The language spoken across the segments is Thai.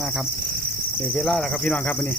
มาครับเดี๋ยวเวลาแล้วครับพี่น้องครับวันนี้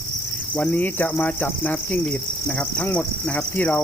วันนี้จะมาจับนะครับจิ้งหรีดนะครับ ทั้งหมดนะครับที่เรา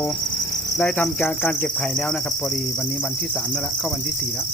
ได้ทำการการเก็บไข่แล้วนะครับ พอดีวันนี้วันที่สามแล้วละเข้าวันที่สี่แล้ว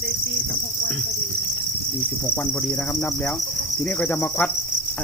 ได้สี่สิบหกวันพอดีนะคะสี่สิบหกวันพอดีนะครับ นับแล้ว ทีนี้ก็จะมาควัด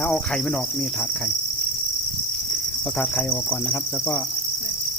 เอาไข่มันออกนี่ถาดไข่เอาถาดไข่ออกก่อนนะครับ แล้วก็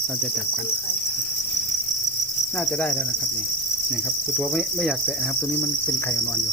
เราจะจับกันดูไข่น่าจะได้แล้วนะครับนี่นี่ครับครูตัวไม่ไม่อยากแตะนะครับ ตัวนี้มันเป็นไข่นอนอยู่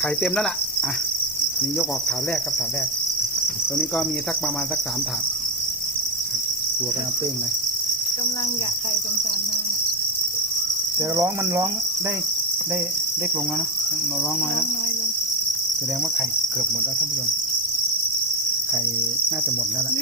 ไข่เต็มแล้วล่ะอะ นี่ยกออกถาดแรกครับถาดแรก ตัวนี้ก็มีสักประมาณสักสามถาดครับตัวกำลังเป้งเลยกำลังอยากไข่สงสารมากแต่ร้องมันร้องได้ได้เล็กลงแล้วนะเราร้องน้อยแล้วน้อยลงแสดงว่าไข่เกือบหมดแล้วท่านผู้ชมไข่น่าจะหมดแล้วล่ะ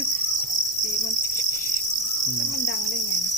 สีมันอืมแล้วมันดังได้ไงนะ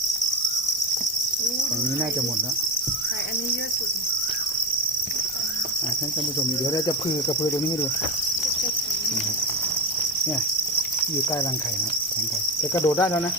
โอ้ตรงนี้น่าจะหมดแล้วไข่อันนี้เยอะสุดอะ ท่านผู้ชมเดี๋ยวเราจะพือกระพือตัวนี้ให้ดูนี่ครับเนี่ยอยู่ใต้รังไข่นะครับแข็งไข่จะกระโดดได้แล้วนะ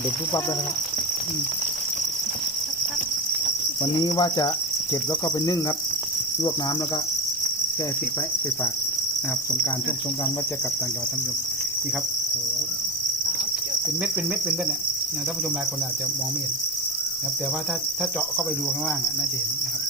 เด็กปุ๊บปั๊บแล้วนะครับวันนี้ว่าจะเก็บแล้วก็ไปนึ่งครับลวกน้ำแล้วก็แช่ฟิตไว้ไปฝากนะครับสงการช่วงสงการว่าจะกลับต่างจังหวัดท่านผู้ชมนี่ครับโอ้เป็นเม็ดเป็นเม็ดเป็นเม็ดเนี่ยนะท่านผู้ชมหลายคนอาจจะมองไม่เห็นนะครับแต่ว่าถ้าถ้าเจาะเข้าไปดูข้างล่างน่าจะเห็นนะครับ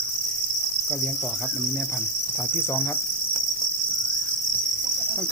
ก็เลี้ยงต่อครับอันนี้แม่พันธุ์ถาดที่สองครับ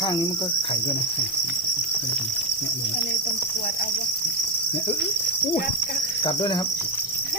ข้างๆนี้มันก็ไข่ด้วยนะเนี่ยเนี่ยดูนะอันนี้ต้องกวดเอาวะเนี่ยเอออู้กัดกัดกัดด้วยนะครับ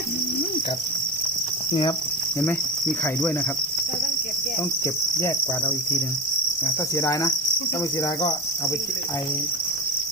อืมกัดนี่ครับเห็นไหมมีไข่ด้วยนะครับเราต้องเก็บแยกต้องเก็บแยกกวาดเอาอีกทีหนึ่งนะถ้าเสียดายนะถ้าไม่เสียดายก็เอาไปไอ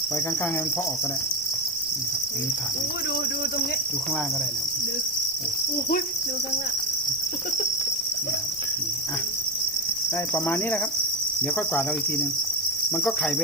ไว้ข้างๆให้มันเพาะออกก็ได้นี่ครับอันนี้ถาดอู้ดูดูตรงนี้ดูข้างล่างก็ได้นะครับดูโอ้ยดูข้างหน้าเนี่ยครับนี่อะ ได้ประมาณนี้แหละครับ เดี๋ยวค่อยกวาดเอาอีกทีหนึ่งมันก็ไข่ไป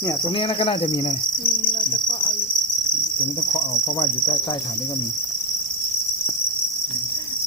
เนี่ย ตรงนี้นะก็น่าจะมีนะมีเราจะก็เอาอยู่ตรงนี้ต้องเคาะเอาเพราะว่าอยู่ใต้ใต้ฐานนี่ก็มี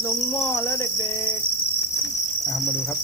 ลงหม้อแล้วเด็กนะครับมาดูครับ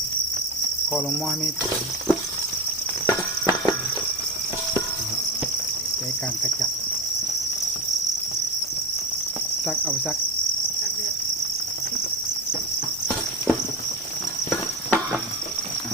คอลงหม้อให้ไม่ถึงนะครับใช้การกระจับซักเอาไปซัก ๆตากแดด อะ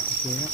โอเคครับ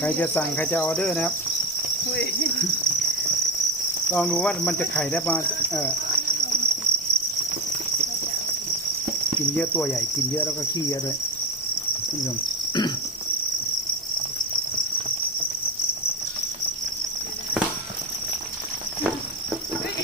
ใครจะสั่งใครจะออเดอร์นะครับ ลองดูว่ามันจะไข่ได้ประมาณเออกินเยอะตัวใหญ่ กินเยอะแล้วก็ขี้เยอะด้วยท่านผู้ชม เฮ้ย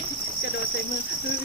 กระโดดใส่มือเฮ้ย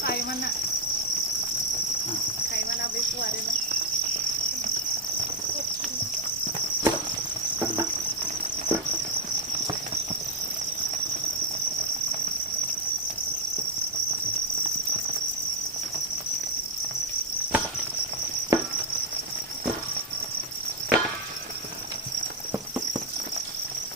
ไข่มันอะไข่ มันเอาไปกวดได้ไหม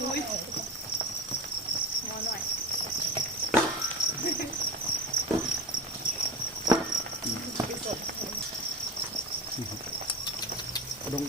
อุ้ยงอหน่อยไปกด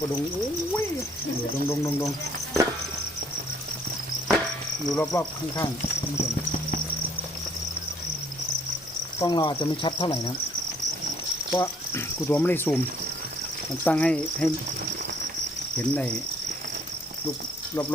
กระดงกระดงโอ้ยอยู่ดงดงดงดงอยู่รอบๆข้างๆท่านผู้ชมกล้องเราอาจจะไม่ชัดเท่าไหร่นะเพราะกูตัวไม่ได้ซูม มันตั้งให้ให้เห็นในลูก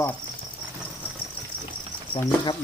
รอบๆฝั่งนี้ครับ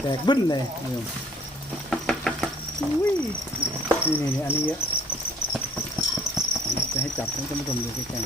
แตกบึ้นเลยนี่อุ้ยนี่นี่นี่อันนี้เยอะ จะให้จับให้ท่านผู้ชมดูใกล้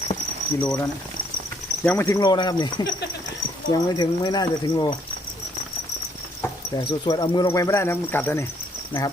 ๆกิโลแล้วนะยังไม่ถึงโลนะครับนี่ ยังไม่ถึงไม่น่าจะถึงโล แต่สวดๆเอามือลงไปไม่ได้นะมันกัดแล้วนี่นะครับ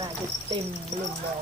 น่าจะเต็มลุมแล้ว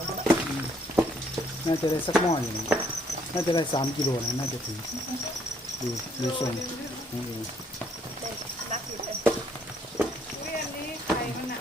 น่าจะได้สักหม้ออยู่นะน่าจะได้สามกิโลนะน่าจะถึงดูดูทรงของเอง รักอยู่เลยอุ้ยอันนี้ไข่มันอะ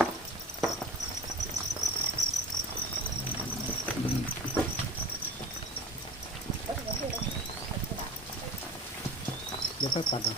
เดี๋ยวค่อยปัดเอา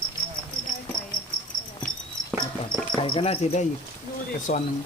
ไม่ได้ไข่อะค่อยปัดไข่ข่ก็น่าจะได้อีกดูดิกระซอนหนึ่ง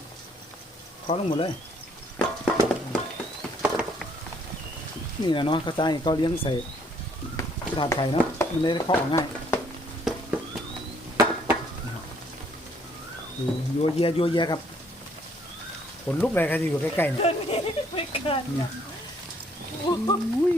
เคาะลงหมดเลย นี่แหละเนาะกระจายก็เลี้ยงใส่ถาดไข่เนาะมันเลยเคาะออกง่ายดูยัวเยียยัวเยียครับขนลุกเลยใครที่อยู่ใกล้ๆเนี่ยไม่เกินเนี่ยอุ้ย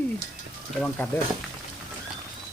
ระวังกัดเด้อ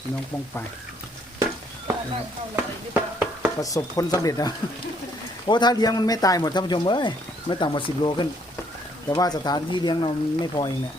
พี่น้องป้องไป เราเข้าเลยดีกว่าประสบผลสำเร็จนะโอ้ถ้าเลี้ยงมันไม่ตายหมดท่านผู้ชมเอ้ยไม่ต่ำกว่าสิบโลขึ้น แต่ว่าสถานที่เลี้ยงเราไม่พอเองเนี่ย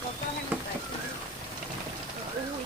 เราก็ให้มันใส่ขึ้นโอ้ย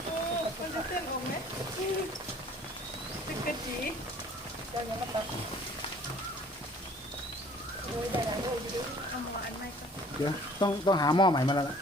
มันจะเต้นออกไหมเป็นกระจีเรายังมาตัดโอ้ยได้แล้วโอ้ยดูเอามาอันไหนก็ เดี๋ยวต้องต้องหาหม้อใหม่มาแล้วล่ะ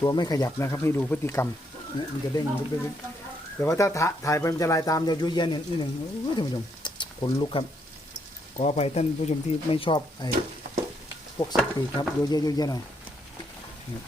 ตัวไม่ขยับนะครับ ให้ดูพฤติกรรมเนี่ยมันจะเด้งลุกได้แต่ว่าถ้าถ่ายไปมันจะลายตามจะยุ่ยเย็นเนี่ยนิดหนึ่งท่านผู้ชมขนลุกครับขออภัยท่านผู้ชมที่ไม่ชอบไอ้พวกสปีกครับยุ่ยเยะยุ่ยเยะหน่อยเนี่ย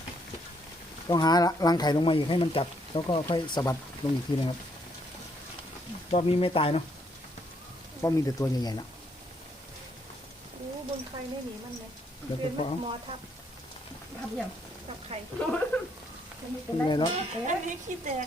ต้องหารังไข่ลงมาอีกให้มันจับ แล้วก็ค่อยสะบัดลงอีกทีนะครับรอบนี้ไม่ตายเนาะราะมีแต่ตัวใหญ่ๆนะ โอ้บนใครไม่หนีมันเลยเดี๋ยวไปเป็นเพาะเอาหมอทับทับอย่างทับไข่ไม่เป็นไรหรอกอันนี้ขี้แตก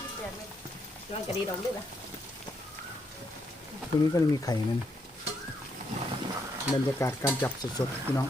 ขี้แตกไหมย้อนกระดีดองด้วยล่ะตรงนี้ก็จะมีไข่นั่นบรรยากาศการจับสดๆพี่น้อง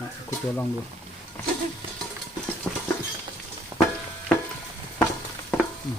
นะคุณตัวลองดูอืม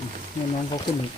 อืมเนี่ยน้องเขาขึ้นอีก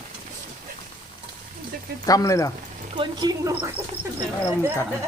จะกระกำเลยเหรอคนขี้นกให้เรามันกัดนะ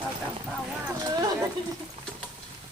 เอาจับเป้าว่า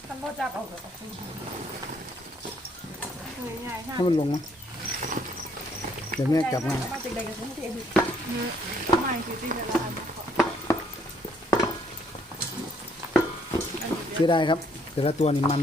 ท่านพ่อจับเอาเถอะเหนื่อยใหญ่ค่ะให้มันลงมั้ยเดี๋ยวแม่จับมามาจากใดกันทั้งเทนเนื้อใหม่คือที่เวลาอันนี้ขออันนี้เดี๋ยวเชื่อได้ครับ แต่ละตัวนี่มัน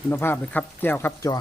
คุณภาพเลยครับแก้วครับจอ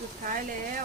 สุด ท้ายแล้ว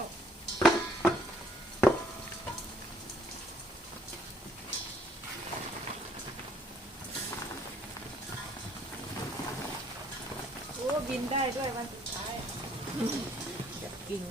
โอ้บินได้ด้วยวันสุดท้ายกิ่ง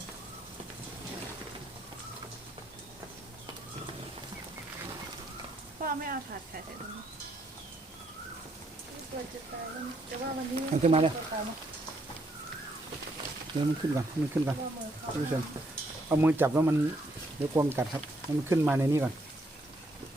พ่อไม่เอาถาดไข่ใส่ตรงนี้ตัวจะตายแล้วนะแต่ว่าวันนี้มันขึ้นมาเลยตัวตายมั้ย เดี๋ยวมันขึ้นก่อนให้มันขึ้นก่อนว่ามือเขาท่านผู้ชมเอามือจับแล้วมันเดี๋ยวกลัวมันกัดครับให้มันขึ้นมาในนี้ก่อน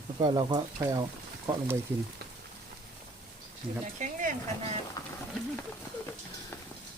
แล้วก็เราก็ค่อยเอาเคาะลงไปอีกทีหนึงนี่ครับอย่าแข็งแรงขนาด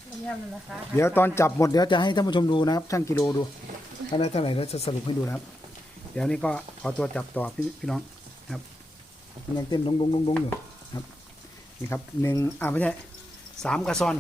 มันยำเลยนะคะเดี๋ยวตอนจับหมดเดี๋ยวจะให้ท่านผู้ชมดูนะครับช่างกิโลดูถ้าได้เท่าไหร่แล้วจะสรุปให้ดูนะครับ เดี๋ยวนี้ก็ขอตัวจับต่อพี่พี่น้องนะครับมันยังเต้นดงดงดงดงอยู่ครับนี่ครับหนึ่งอ่าไม่ใช่สามกระซอน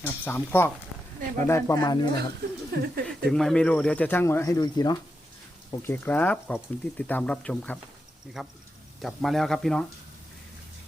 นะครับสามคอก เราได้ประมาณนี้นะครับ ถึงไหมไม่รู้เดี๋ยวจะช่างมาให้ดูอีกทีเนาะโอเคครับ ขอบคุณที่ติดตามรับชมครับนี่ครับ จับมาแล้วครับพี่น้อง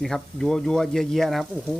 นี่ครับยัวยัวเยียเยียนะครับโอ้โห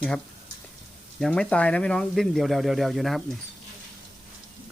นี่ครับ ยังไม่ตายนะพี่น้องดิ้นเดียวเดียวเดียวเดียวอยู่นะครับนี่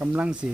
กำลังสี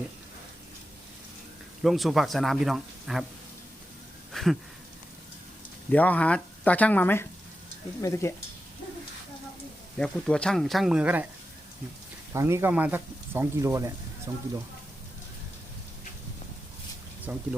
ลงสู่ผักสนามพี่น้องนะครับ เดี๋ยวหาตาช่างมาไหมไม่ตะเกียเดี๋ยวกูตัวช่างช่างมือก็ได้ ทางนี้ก็มาสักสองกิโลแหละสองกิโลสองกิโล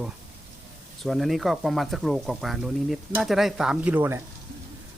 ส่วนอันนี้ก็ประมาณสักโลกว่าๆโลนี้นิดน่าจะได้สามกิโลแหละ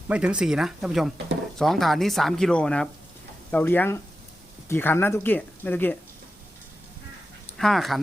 ไม่ถึงสี่นะท่านผู้ชมสองถาดนี้สามกิโลนะครับ เราเลี้ยงกี่ขันนะทุกกี้ไม่ทุกกี้ห้าขัน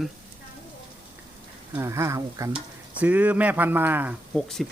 อ่าห้าหกขัน ซื้อแม่พันมาหกสิบ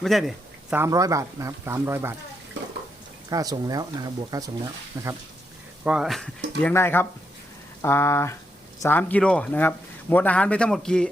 ไม่ใช่ดิสามร้อยบาทนะครับสามร้อยบาท ค่าส่งแล้วนะครับบวกค่าส่งแล้วนะครับ ก็เลี้ยงได้ครับสามกิโลนะครับ หมดอาหารไปทั้งหมดกี่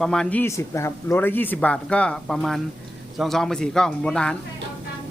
ประมาณ 20 นะครับ โลละ 20 บาทก็ประมาณ2องสองไปสี่ก็หมดอาหาร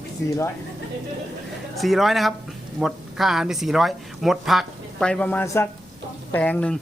400 400 นะครับ หมดค่าอาหารไป 400 หมดผักไปประมาณสักแปลงหนึ่ง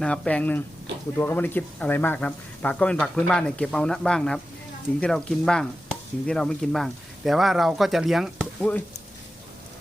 นะครับแปลงหนึ่งกูตัวก็ไม่ได้คิดอะไรมากนะครับ ผักก็เป็นผักพื้นบ้านเนี่ยเก็บเอานะบ้างนะครับ สิ่งที่เรากินบ้าง สิ่งที่เราไม่กินบ้าง แต่ว่าเราก็จะเลี้ยง อุ้ย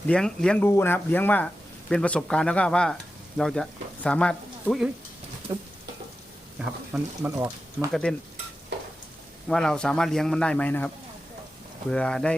เลี้ยงเลี้ยงดูนะครับ เลี้ยงว่าเป็นประสบการณ์แล้วก็ว่าเราจะสามารถอุ้ยอุ้ยนะครับ มันมันออกมันกระเด็นว่าเราสามารถเลี้ยงมันได้ไหมนะครับเพื่อได้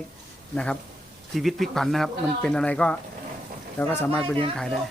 นะครับ ชีวิตพลิกผันนะครับ มันเป็นอะไรก็เราก็สามารถไปเลี้ยงขายได้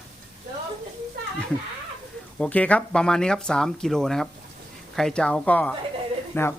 โอเคครับ ประมาณนี้ครับสามกิโลนะครับ ใครจะเอาก็นะครับ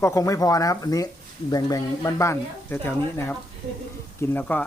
ก็คงไม่พอนะครับ อันนี้แบ่งๆบ้านๆแถวๆนี้นะครับ กินแล้วก็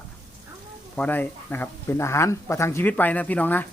พอได้นะครับ เป็นอาหารประทังชีวิตไปนะพี่น้องนะ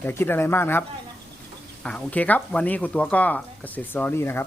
อย่าคิดอะไรมากนะครับอ่าโอเคครับ วันนี้ครูตัวก็เกษตรสตอรี่นะครับ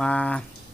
มา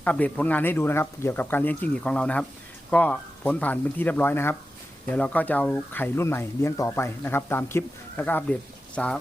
อัปเดตผลงานให้ดูนะครับ เกี่ยวกับการเลี้ยงจิ้งหรีดของเรานะครับ ก็ผลผ่านเป็นที่เรียบร้อยนะครับ เดี๋ยวเราก็จะเอาไข่รุ่นใหม่เลี้ยงต่อไปนะครับ ตามคลิปแล้วก็อัปเดต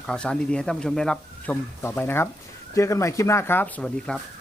ข่าวสารดีๆให้ท่านผู้ชมได้รับชมต่อไปนะครับ เจอกันใหม่คลิปหน้าครับ สวัสดีครับ